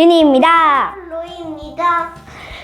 윤희입니다. 로이입니다.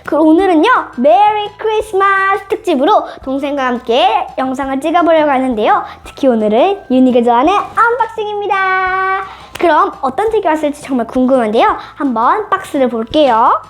그 오늘은요 메리 크리스마스 특집으로 동생과 함께 영상을 찍어보려고 하는데요. 특히 오늘은 윤희가 좋아하는 언박싱입니다. 그럼 어떤 책이 왔을지 정말 궁금한데요. 한번 박스를 볼게요.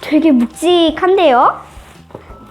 되게 묵직한데요.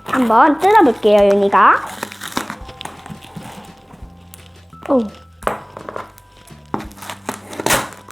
한번 뜯어볼게요, 윤희가. 오.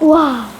우와.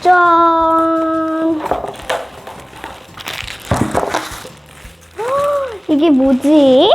짠. 헉, 이게 뭐지?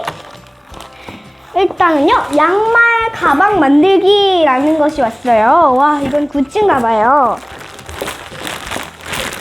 일단은요, 양말 가방 만들기라는 것이 왔어요. 와, 이건 굿즈인가 봐요.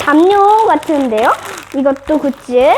담요 같은데요? 이것도 굿즈.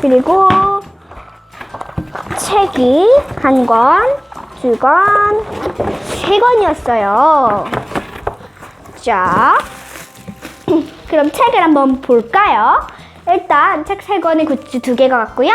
그리고 책이 한 권, 두 권, 세 권이었어요. 자, 그럼 책을 한번 볼까요? 일단 책 세 권의 굿즈 두 개가 왔고요.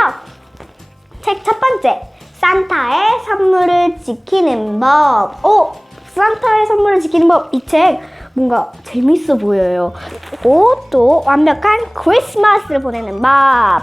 책 첫 번째, 산타의 선물을 지키는 법. 오, 산타의 선물을 지키는 법. 이 책 뭔가 재밌어 보여요. 그리고 또 완벽한 크리스마스를 보내는 법.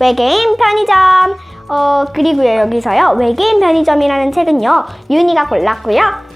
외계인 편의점. 어, 그리고요, 여기서요. 외계인 편의점이라는 책은요, 윤희가 골랐고요.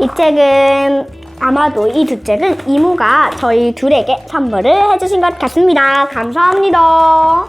이 책은 아마도 이 두 책은 이모가 저희 둘에게 선물을 해주신 것 같습니다. 감사합니다.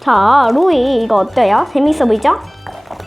자, 로이 이거 어때요? 재밌어 보이죠?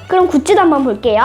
그럼 굿즈도 한번 볼게요.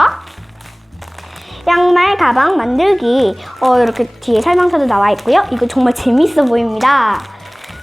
양말 가방 만들기. 어, 이렇게 뒤에 설명서도 나와 있고요. 이거 정말 재밌어 보입니다.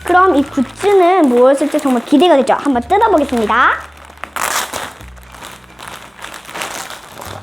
그럼 이 굿즈는 무엇일지 정말 기대가 되죠? 한번 뜯어보겠습니다.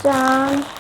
짠.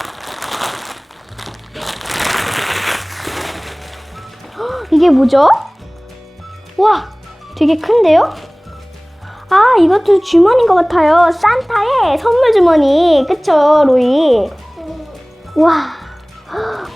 이게 뭐죠? 와, 되게 큰데요? 아, 이것도 주머니인 것 같아요. 산타의 선물 주머니. 그쵸, 로이? 와.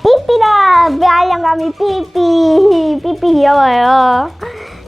삐삐다! 말량감이 삐삐. 삐삐 귀여워요.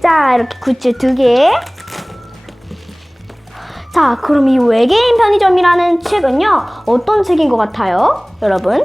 자, 이렇게 굿즈 두 개. 자, 그럼 이 외계인 편의점이라는 책은요, 어떤 책인 것 같아요? 여러분?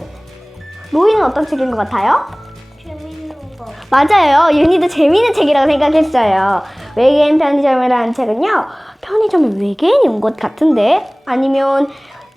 로이는 어떤 책인 것 같아요? 맞아요. 윤희도 재미있는 책이라고 생각했어요. 외계인 편의점이라는 책은요. 편의점에 외계인이 온 것 같은데 아니면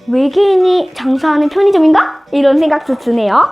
외계인이 장사하는 편의점인가? 이런 생각도 드네요.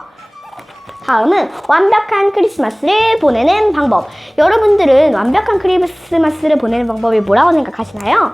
다음은 완벽한 크리스마스를 보내는 방법. 여러분들은 완벽한 크리스마스를 보내는 방법이 뭐라고 생각하시나요?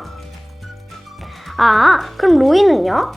아, 그럼 로이는요?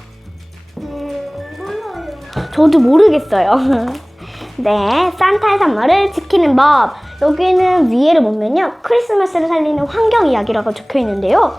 음, 몰라요. 저도 모르겠어요. 네, 산타의 선물을 지키는 법. 여기는 위에를 보면요. 크리스마스를 살리는 환경 이야기라고 적혀 있는데요.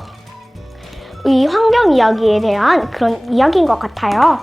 이 환경 이야기에 대한 그런 이야기인 것 같아요.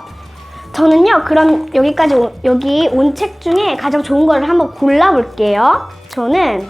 저는요, 그럼 여기까지, 오- 여기 온 책 중에 가장 좋은 거를 한번 골라볼게요. 저는,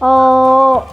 어,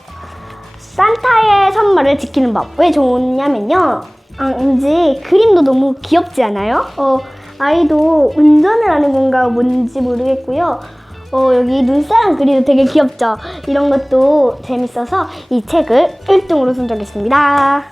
산타의 선물을 지키는 법. 왜 좋냐면요. 아, 왠지 그림도 너무 귀엽지 않아요? 어, 아이도 운전을 하는 건가 뭔지 모르겠고요. 어, 여기 눈사람 그리도 되게 귀엽죠? 이런 것도 재밌어서 이 책을 1등으로 선정했습니다.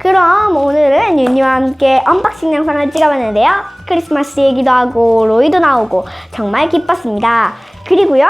그럼 오늘은 윤희와 함께 언박싱 영상을 찍어봤는데요. 크리스마스 얘기도 하고 로이도 나오고 정말 기뻤습니다. 그리고요.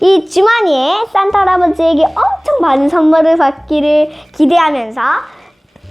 이 주머니에 산타 할아버지에게 엄청 많은 선물을 받기를 기대하면서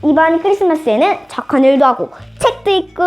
이번 크리스마스에는 착한 일도 하고 책도 읽고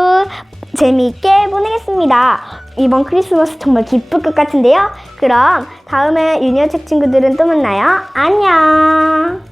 재미있게 보내겠습니다. 이번 크리스마스 정말 기쁠 것 같은데요. 그럼 다음에 유니어 책 친구들은 또 만나요. 안녕.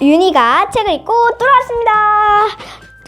윤희가 책을 읽고 돌아왔습니다.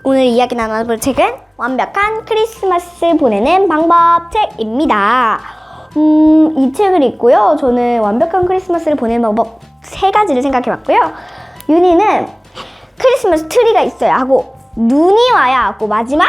오늘 이야기 나눠볼 책은 완벽한 크리스마스 보내는 방법 책입니다. 음, 이 책을 읽고요. 저는 완벽한 크리스마스를 보내는 방법 세 가지를 생각해 봤고요. 윤희는 크리스마스 트리가 있어야 하고, 눈이 와야 하고, 마지막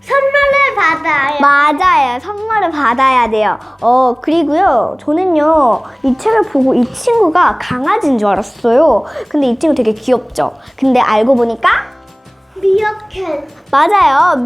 선물을 받아요. 맞아요. 선물을 받아야 돼요. 어, 그리고요. 저는요, 이 책을 보고 이 친구가 강아지인 줄 알았어요. 근데 이 친구 되게 귀엽죠? 근데 알고 보니까 미어캣. 맞아요.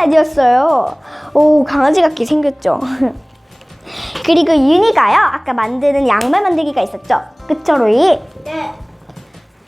미어캣이었어요. 오, 강아지 같게 생겼죠. 그리고 윤희가요. 아까 만드는 양말 만들기가 있었죠. 그쵸, 로이? 네.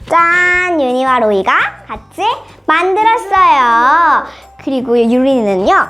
짠! 윤희와 로이가 같이 만들었어요. 그리고 유리는요.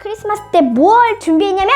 크리스마스 때 뭘 준비했냐면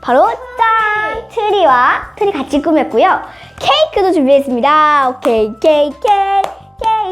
바로 짠! 트리와 트리 같이 꾸몄고요. 케이크도 준비했습니다. 오케이, 케이크,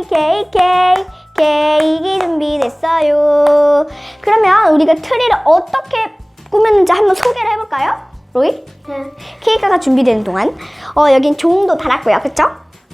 케이크, 케이크, 케이크 준비됐어요. 그러면 우리가 트리를 어떻게 꾸몄는지 한번 소개를 해볼까요? 로이? 네. 케이크가 준비되는 동안 어 여긴 종도 달았고요, 그쵸?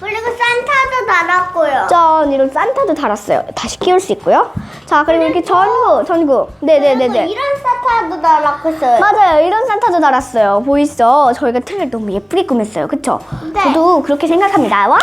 그리고 산타도 달았고요. 짠 이런 산타도 달았어요. 다시 끼울 수 있고요. 자 그리고 이렇게 전구 전구 그리고 네네네네 이런 산타도 달았어요. 맞아요 이런 산타도 달았어요. 보이시죠? 저희가 틀을 너무 예쁘게 꾸몄어요. 그쵸? 네. 저도 그렇게 생각합니다. 와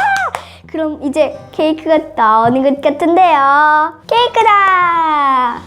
그럼 이제 케이크가 나오는 것 같은데요. 케이크다.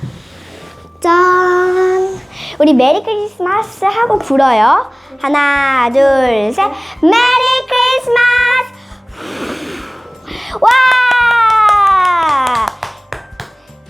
짠 우리 메리 크리스마스 하고 불어요. 하나 둘 셋 메리 크리스마스 와!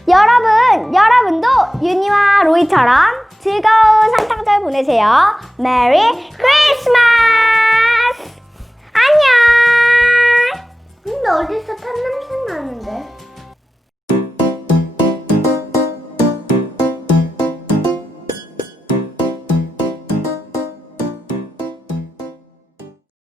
여러분, 여러분도 윤희와 로이처럼 즐거운 상상절 보내세요. 메리 크리스마스!